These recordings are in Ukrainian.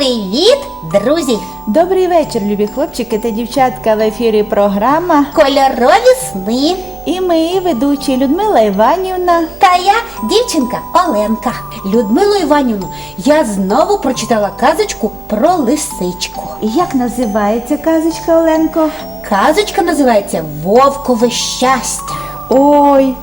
Привіт, друзі! Добрий вечір, любі хлопчики та дівчатка. В ефірі програма. Кольорові сни. І ми, ведучі Людмила Іванівна. Та я дівчинка Оленка. Людмило Іванівну, я знову прочитала казочку про лисичку. І Як називається казочка Оленко? Казочка називається Вовкове щастя. Ой,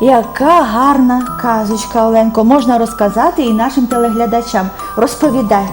яка гарна казочка, Оленко. Можна розказати і нашим телеглядачам. Розповідай.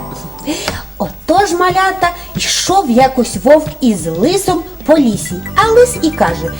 Отож, малята, йшов якось вовк із лисом по лісі, а лис і каже: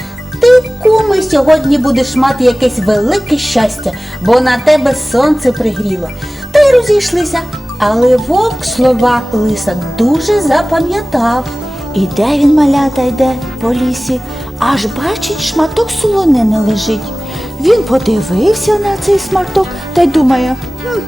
Ти, куми, сьогодні будеш мати якесь велике щастя, бо на тебе сонце пригріло. Та й розійшлися. Але вовк слова лиса дуже запам'ятав. І де він малята йде по лісі, аж бачить, шматок солонини лежить. Він подивився на цей смарток та й думає, хм,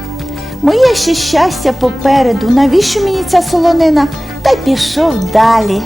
моє ще щастя попереду, навіщо мені ця солонина? Та пішов далі.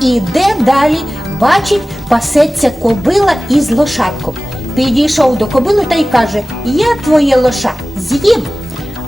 Іде далі, бачить, пасеться кобила із лошадком. Підійшов до кобили та й каже: Я твоє лоша з'їм.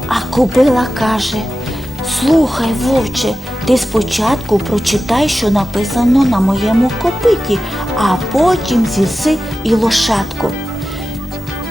А кобила каже: Слухай, вовче, ти спочатку прочитай, що написано на моєму копиті, а потім з'їси і лошадку.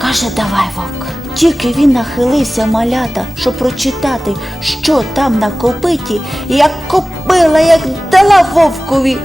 Каже, давай, вовк. Тільки він нахилився малята, щоб прочитати, що там на копиті, як кобила, як дала вовкові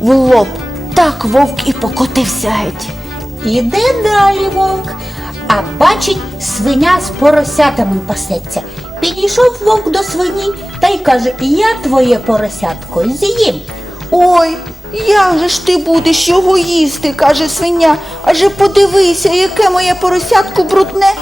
в лоб. Так вовк і покотився геть. Іде далі вовк, а бачить, свиня з поросятами пасеться. Підійшов вовк до свині та й каже: Я твоє поросятко з'їм. Ой, як же ж ти будеш його їсти, каже свиня. Адже подивися, яке моє поросятко брудне.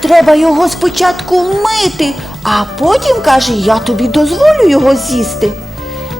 Треба його спочатку мити, а потім, каже, я тобі дозволю його з'їсти.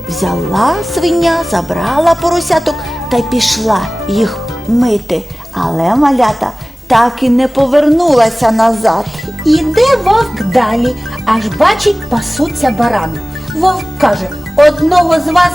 Взяла свиня, забрала поросяток та пішла їх мити. Але малята так і не повернулася назад. Іде вовк далі, аж бачить, пасуться барани. Вовк каже: одного з вас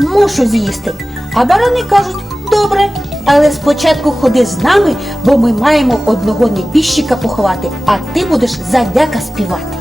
мушу з'їсти. А барани кажуть, добре, але спочатку ходи з нами, бо ми маємо одного небіжчика поховати, а ти будеш завдяка співати.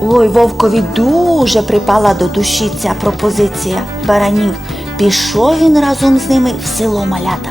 Ой, вовкові дуже припала до душі ця пропозиція баранів. Пішов він разом з ними в село малята.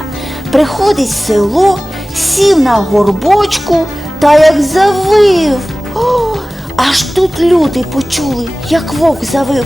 Приходить в село, сів на горбочку та як завив. О, аж тут люди почули, як вовк завив.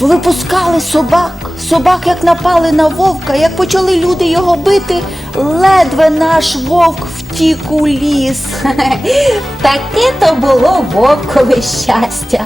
Випускали собак, собак як напали на вовка, як почали люди його бити, ледве наш вовк втік у ліс. Таке то було вовкове щастя.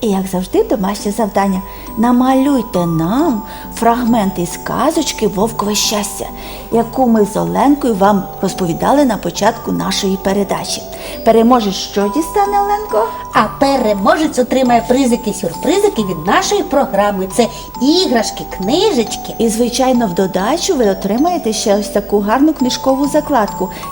І як завжди, домашнє завдання. Намалюйте нам фрагмент із казочки Вовкове щастя, яку ми з Оленкою вам розповідали на початку нашої передачі. Переможеш, що дістане Оленко? А переможець отримає призики-сюрпризики від нашої програми. Це іграшки, книжечки. І, звичайно, в додачу ви отримаєте ще ось таку гарну книжкову закладку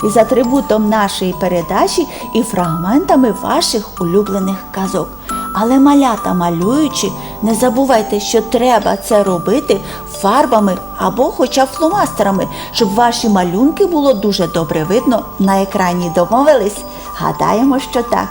із атрибутом нашої передачі і фрагментами ваших улюблених казок. Але малята малюючи, не забувайте, що треба це робити фарбами або хоча б фломастерами, щоб ваші малюнки було дуже добре видно на екрані. Домовились? Гадаємо, що так.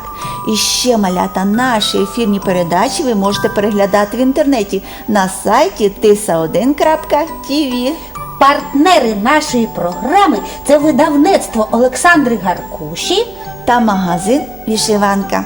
І ще малята наші ефірні передачі ви можете переглядати в інтернеті на сайті tisa1.tv. Партнери нашої програми це видавництво Олександри Гаркуші. та магазин Вішиванка.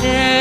change.